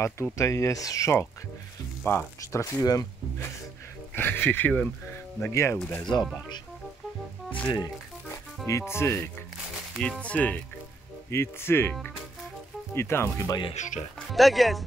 a tutaj jest szok. Patrz, trafiłem, trafiłem na giełdę, zobacz. Cyk, i cyk, i cyk, i cyk. I tam chyba jeszcze. Tak jest!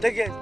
Tak jest!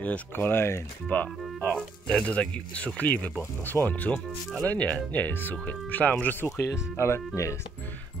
Jest kolejny, pa. O, ten to taki suchliwy, bo na słońcu, ale nie, nie jest suchy. Myślałem, że suchy jest, ale nie jest.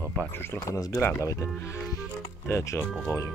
O, patrz, już trochę nazbierałem, dawaj te, te trzeba pochodził.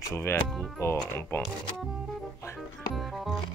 Człowieku, o, po.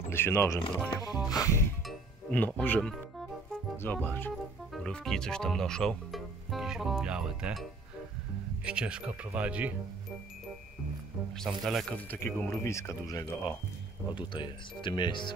Będę się nożem bronił. Nożem. Zobacz, mrówki coś tam noszą. Jakieś białe te. Ścieżka prowadzi. Już tam daleko do takiego mrowiska dużego. O, o tutaj jest, w tym miejscu.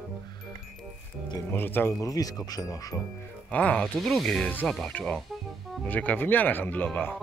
Ty, może całe mrowisko przenoszą. A, tu drugie jest, zobacz, o. Może jaka wymiana handlowa.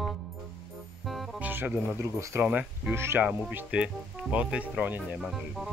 Przeszedłem na drugą stronę, już chciałem mówić ty, po tej stronie nie ma grzybów.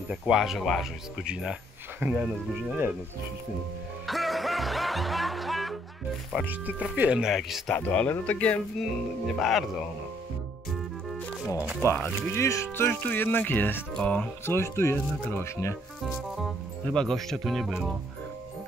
I tak łażę, łażę z godzinę. nie no, z godzinę nie, no to 10 minut. Patrz, ty trafiłem na jakieś stado, ale to takie mm, nie bardzo. No. O, patrz, widzisz? Coś tu jednak jest. O, coś tu jednak rośnie. Chyba gościa tu nie było.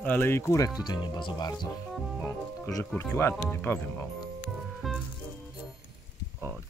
Ale i kurek tutaj nie ma za bardzo. O, tylko że kurki ładne, nie powiem. O,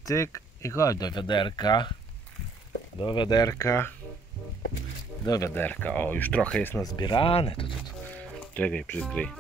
o tyk i chodź do wiaderka. Do wiaderka. Do wiaderka. O, już trochę jest nazbierane. To, to, to. Czekaj, przykryj.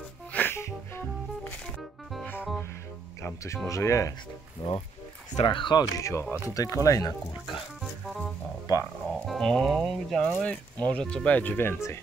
Tam coś może jest. No. Strach chodzić, o, a tutaj kolejna kurka. O, pa, o, o, widziałeś? Może co będzie więcej.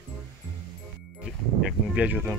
Jakbym wiedział, to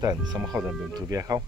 ten, samochodem bym tu wjechał.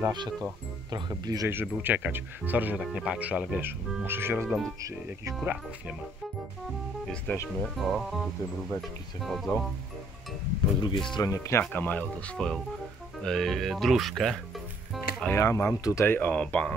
Zawsze to trochę bliżej, żeby uciekać. Sorry, że tak nie patrzę, ale wiesz, muszę się rozglądać, czy jakichś kuraków nie ma. Jesteśmy, o, tutaj mróweczki se chodzą. Po drugiej stronie pniaka mają to swoją yy, dróżkę. A ja mam tutaj, o, pan,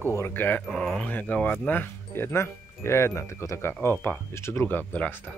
kurkę, o, jaka ładna, jedna? Jedna, tylko taka, o, pa, jeszcze druga wyrasta.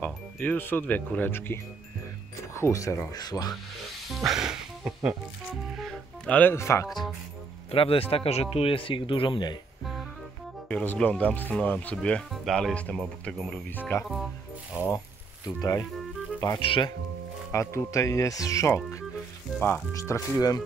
O, już są dwie kureczki. W chusę rosła. Ale fakt, prawda jest taka, że tu jest ich dużo mniej. Rozglądam, stanąłem sobie, dalej jestem obok tego mrowiska. O, tutaj, patrzę, a tutaj jest szok. Patrz, trafiłem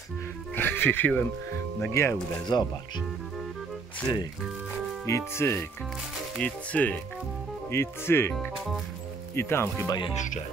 trafiłem na giełdę, zobacz. Cyk, i cyk, i cyk, i cyk. I tam chyba jeszcze.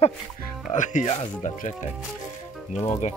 Ale jazda, czekaj. Nie mogę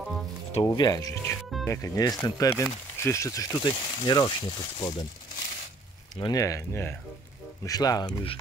w to uwierzyć. Czekaj, nie jestem pewien, czy jeszcze coś tutaj nie rośnie pod spodem. No nie, nie. Myślałem już.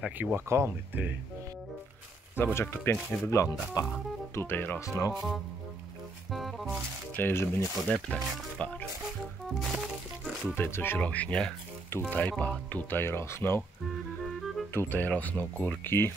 Taki łakomy, ty. Zobacz, jak to pięknie wygląda. Pa, tutaj rosną. Cześć, żeby nie podeptać. Patrz. Tutaj coś rośnie. Tutaj, pa, tutaj rosną. Tutaj rosną kurki.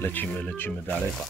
Lecimy, lecimy dalej. Pa.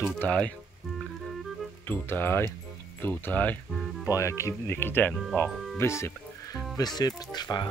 Tutaj. Tutaj. Tutaj. Po jaki, jaki ten. O, wysyp. Wysyp trwa.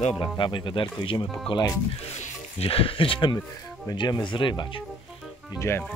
Dobra, dawaj wiaderko, idziemy po kolei. Idzie- Idziemy, będziemy zrywać. Idziemy.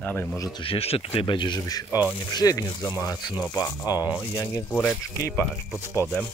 Dawaj, może coś jeszcze tutaj będzie, żebyś... O, nie przygniósł za mocno, pa. O, jakie góreczki, patrz, pod spodem.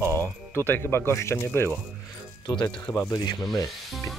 O, tutaj chyba gościa nie było. Tutaj to chyba byliśmy my,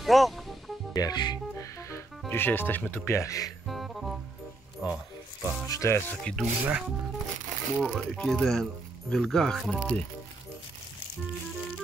No! Dzisiaj jesteśmy tu pierwsi. O, patrz, to jest taki duże. O, jaki jeden wielgachny, ty.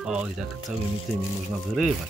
O, i tak całymi tymi można wyrywać.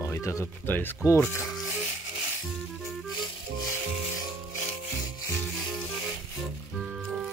O, i to, to, to jest kurka.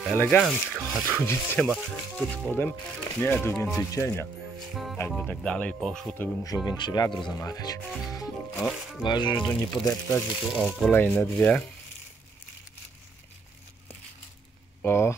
Elegancko, a tu nic nie ma pod spodem. Nie, tu więcej cienia. Jakby tak dalej poszło, to bym musiał większe wiadro zamawiać. O, uważaj, że to nie podeptać, bo tu o, kolejne dwie. O.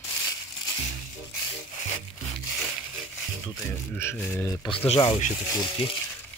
Tutaj już yy, postarzały się te kurki.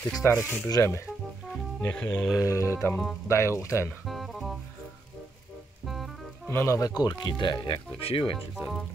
Tych starych nie bierzemy. Niech yy, tam dają ten. No nowe kurki te, jak to siłę czy co?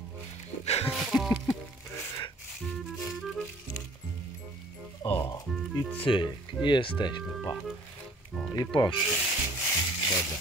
I cyk, i jesteśmy, pa. O, i poszło. Dobra.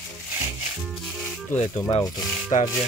Tutaj to mało to zostawię.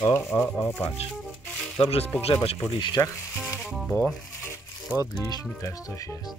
O, o, o, patrz. Dobrze jest pogrzebać po liściach, bo pod liśćmi też coś jest.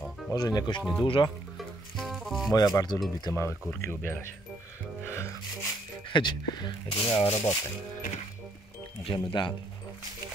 O, może jakoś niedużo. Moja bardzo lubi te małe kurki ubierać. Będzie miała robotę. Idziemy dalej.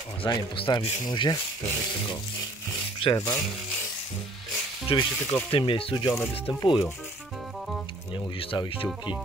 O, zanim postawisz nuzie, to jest tylko przewal. Oczywiście tylko w tym miejscu, gdzie one występują. Nie musisz całej ściółki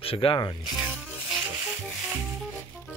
przeganić.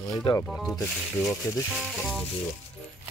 No i dobra, tutaj coś było kiedyś? Nie było.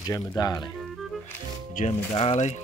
Idziemy dalej. Idziemy dalej.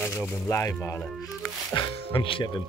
Nagrałbym live, ale nie wiem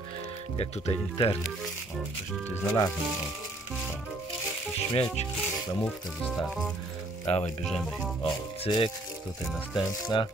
jak tutaj internet. O, coś tutaj znalazłem. O, o. Śmieci, zamówkę zostawię. Dawaj, bierzemy ją. O, cyk, tutaj następna.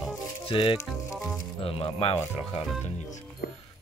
O, cyk. No, ma, mała trochę, ale to nic.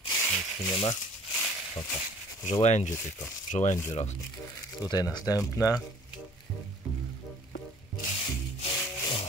Nic tu nie ma. O, to. Żołędzie tylko. Żołędzie rosną. Tutaj następna. O.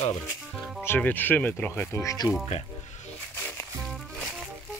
Dobra. Przewietrzymy trochę tą ściółkę.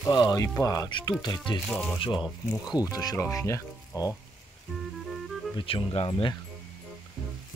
O i patrz, tutaj ty zobacz, o, mchu coś rośnie. O. Wyciągamy.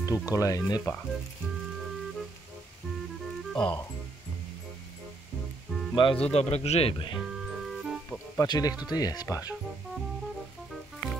Tu kolejny, pa. O. Bardzo dobre grzyby. Patrz ile ich tutaj jest, patrz.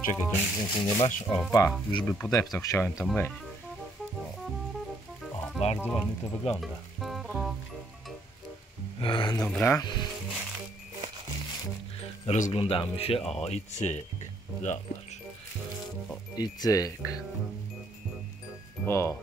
Czekaj, tu nic więcej nie masz? O, pa, już by podeptał, chciałem tam wejść. O, o bardzo ładnie to wygląda. E, dobra. Rozglądamy się. O, i cyk. Zobacz. I cyk. O.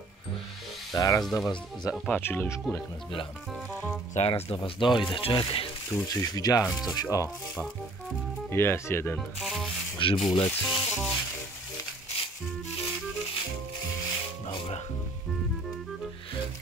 Zaraz do was. Za, ile już kurek nazbieramy. Zaraz do was dojdę, czekaj. Tu coś widziałem, coś. O, pa. Jest jeden grzybulec. Dobra.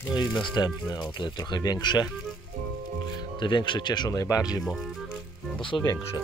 No i następne, o tutaj trochę większe. Te większe cieszą najbardziej, bo, bo są większe.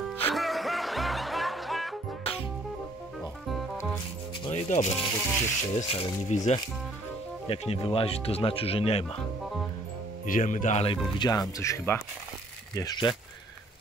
Dobra, może coś jeszcze jest, ale nie widzę. Jak nie wyłazi, to znaczy, że nie ma. Idziemy dalej, bo widziałem coś chyba jeszcze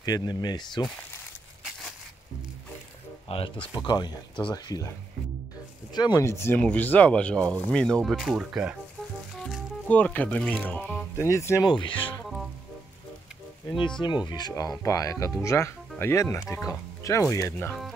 w jednym miejscu. Ale to spokojnie, to za chwilę. Czemu nic nie mówisz? Zobacz, o, minąłby kurkę. Kurkę by minął. Ty nic nie mówisz. Ty nic nie mówisz. O, pa, jaka duża? A jedna tylko. Czemu jedna?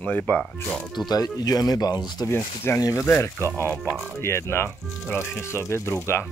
No i patrz, o, tutaj idziemy, bo zostawiłem specjalnie wiaderko. O, jedna rośnie sobie, druga.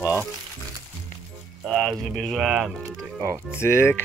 O. A, wybierzemy tutaj. O, cyk.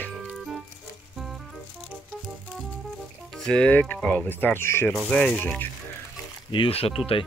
Cyk. O, wystarczy się rozejrzeć. I już o tutaj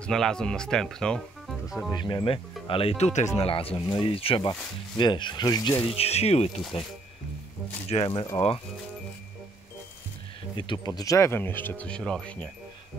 znalazłem następną. To sobie weźmiemy. Ale i tutaj znalazłem. No i trzeba, wiesz, rozdzielić siły tutaj. Idziemy, o. I tu pod drzewem jeszcze coś rośnie.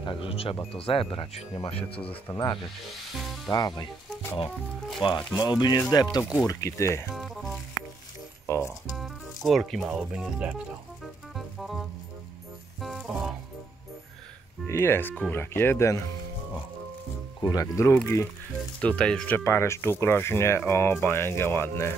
Także trzeba to zebrać. Nie ma się co zastanawiać. Dawaj. O, patrz, mało by nie zdeptał kurki, ty. O, kurki mało by nie zdeptał. O, jest kurak jeden. O, kurak drugi. Tutaj jeszcze parę sztuk rośnie. O, panie, ładne.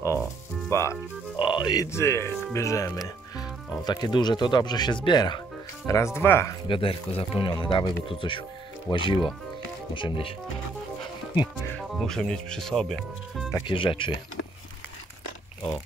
O, patrz. O, i cyk, bierzemy. O, takie duże to dobrze się zbiera. Raz, dwa, wiaderko zapełnione. Dawaj, bo tu coś łaziło. Muszę mieć, muszę mieć przy sobie takie rzeczy. O,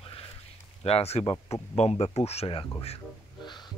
teraz chyba bombę puszczę jakoś.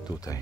Tutaj.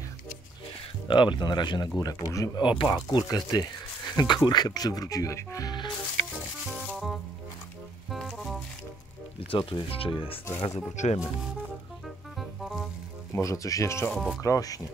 Dobra, to na razie na górę położymy. O, pa, kurkę ty. Kurkę przywróciłeś. I co tu jeszcze jest? Zaraz zobaczymy. Może coś jeszcze obok rośnie.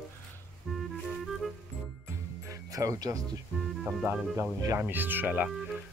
Cały czas coś tam dalej gałęziami strzela.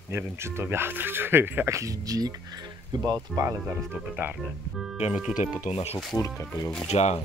Nie wiem, czy to wiatr, czy jakiś dzik. Chyba odpalę zaraz to petardę. Idziemy tutaj po tą naszą kurkę, bo ją widziałem.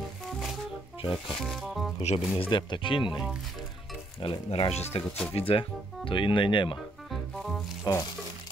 Czekam, żeby nie zdeptać innej. Ale na razie z tego co widzę, to innej nie ma. O,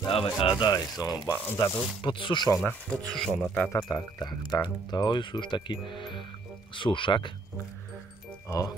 dawaj, a dawaj, są podsuszona, podsuszona, ta, ta, tak, tak, tak. To jest już taki suszak. O,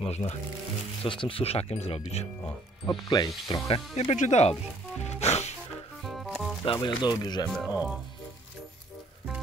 można co z tym suszakiem zrobić? O, obkleić trochę i będzie dobrze. Dawaj, dobierzemy, o.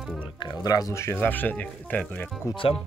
Kurkę, od razu się zawsze, jak, tego, jak kucam,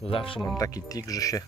to zawsze mam taki tik, że się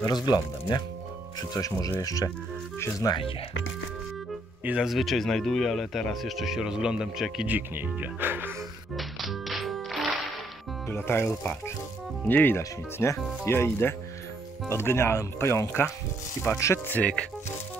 rozglądam, nie? Czy coś może jeszcze się znajdzie. I zazwyczaj znajduję, ale teraz jeszcze się rozglądam, czy jaki dzik nie idzie. Latają, patrz. Nie widać nic, nie? Ja idę, odganiałem pająka i patrzę, cyk.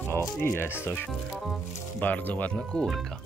O, i jest coś. Bardzo ładna kurka.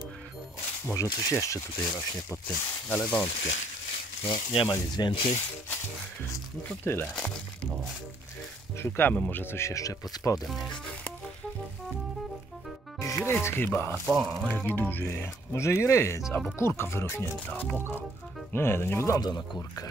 Może coś jeszcze tutaj rośnie pod tym, ale wątpię. No, nie ma nic więcej. No to tyle. O. Szukamy, może coś jeszcze pod spodem jest. Jakiś chyba, pa, jaki duży. Może i ryc, albo kurka wyrośnięta, poka. Nie, to nie wygląda na kurkę.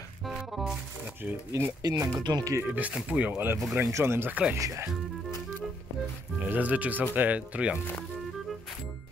Znaczy, in, inne gatunki występują, ale w ograniczonym zakresie. Zazwyczaj są te trojanki.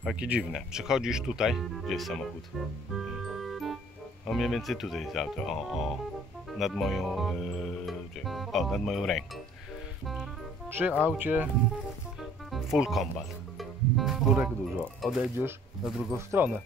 Takie dziwne. Przychodzisz tutaj, gdzie jest samochód? O, mniej więcej tutaj jest auto. O, o. Nad moją. Yy, o, nad moją ręką. Przy aucie full combat. Kurek dużo. Odejdziesz na drugą stronę.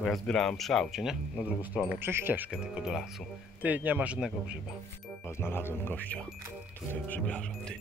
Bo ja zbierałem przy aucie, nie? Na drugą stronę. Przez ścieżkę tylko do lasu. Ty, nie ma żadnego grzyba. Bo znalazłem gościa. Tutaj grzybiarza. Ty.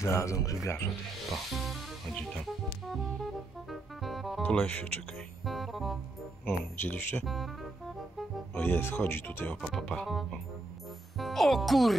Znalazłem grzybiarza. Ty. Po. Chodzi tam. Po lesie, czekaj. O, widzieliście? O jest, chodzi tutaj, o pa, pa, pa. O, O kur...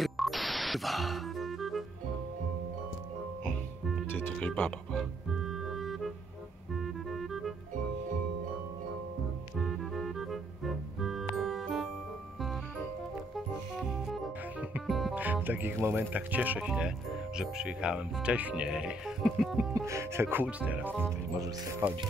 ty, to jakaś baba, pa. W takich momentach cieszę się, że przyjechałem wcześniej. Zakłóć teraz tutaj, możesz sobie chodzić.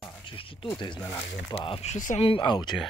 Patrz, jeszcze tutaj znalazłem, pa, przy samym aucie.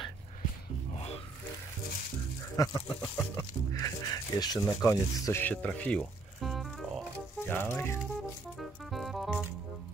Jeszcze na koniec coś się trafiło. O, widziałeś?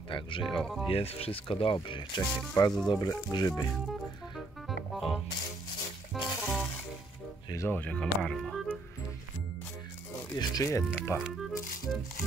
Także o, jest wszystko dobrze. Czekaj, bardzo dobre grzyby. Ty zobacz, jaka larwa. Jeszcze jedna, pa.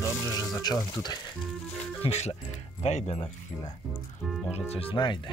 Dobrze, że zacząłem tutaj. Myślę, wejdę na chwilę. Może coś znajdę.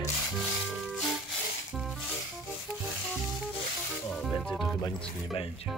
O, więcej to chyba nic nie będzie.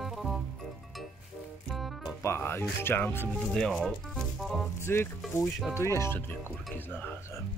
Opa, już chciałem sobie tutaj o, o cyk, pójść, a tu jeszcze dwie kurki znalazłem.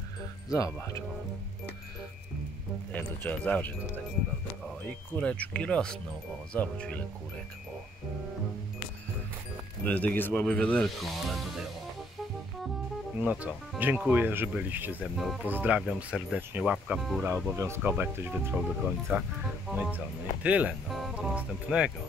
Zobacz. Nie, to trzeba to tak wygląda. O, i kureczki rosną. O, zobacz ile kurek. O. To jest takie słabe wiaderko, ale tutaj o. No co, dziękuję, że byliście ze mną. Pozdrawiam serdecznie. Łapka w górę obowiązkowa, jak ktoś wytrwał do końca. No i co, no i tyle, no. Do następnego.